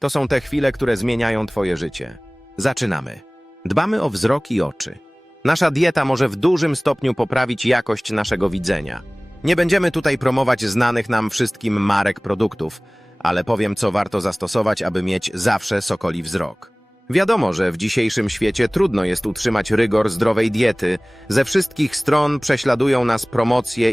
To są te chwile, które zmieniają Twoje życie. Zaczynamy. Dbamy o wzrok i oczy. Nasza dieta może w dużym stopniu poprawić jakość naszego widzenia. Nie będziemy tutaj promować znanych nam wszystkim marek produktów, ale powiem, co warto zastosować, aby mieć zawsze sokoli wzrok. Wiadomo, że w dzisiejszym świecie trudno jest utrzymać rygor zdrowej diety. Ze wszystkich stron prześladują nas promocje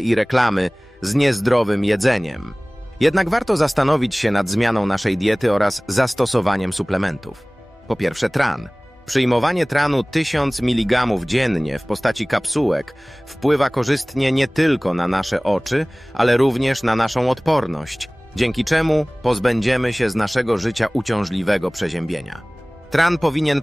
i reklamy z niezdrowym jedzeniem. Jednak warto zastanowić się nad zmianą naszej diety oraz zastosowaniem suplementów. Po pierwsze, tran. Przyjmowanie tranu 1000 mg dziennie w postaci kapsułek wpływa korzystnie nie tylko na nasze oczy, ale również na naszą odporność, dzięki czemu pozbędziemy się z naszego życia uciążliwego przeziębienia. Tran powinien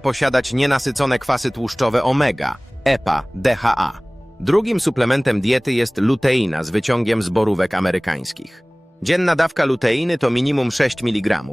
posiadać nienasycone kwasy tłuszczowe omega, EPA, DHA. Drugim suplementem diety jest luteina z wyciągiem z borówek amerykańskich. Dzienna dawka luteiny to minimum 6 mg.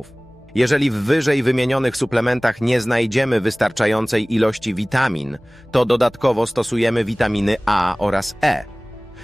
Jeżeli w wyżej wymienionych suplementach nie znajdziemy wystarczającej ilości witamin, to dodatkowo stosujemy witaminy A oraz E.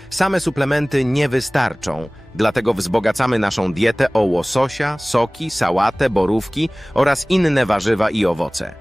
Same suplementy nie wystarczą, dlatego wzbogacamy naszą dietę o łososia, soki, sałatę, borówki oraz inne warzywa i owoce.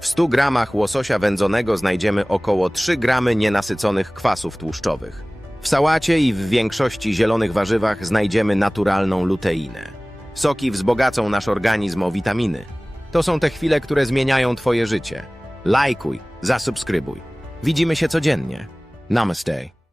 W 100 gramach łososia wędzonego znajdziemy około 3 gramy nienasyconych kwasów tłuszczowych. W sałacie i w większości zielonych warzywach znajdziemy naturalną luteinę. Soki wzbogacą nasz organizm o witaminy. To są te chwile, które zmieniają Twoje życie. Lajkuj, zasubskrybuj. Widzimy się codziennie. Namaste.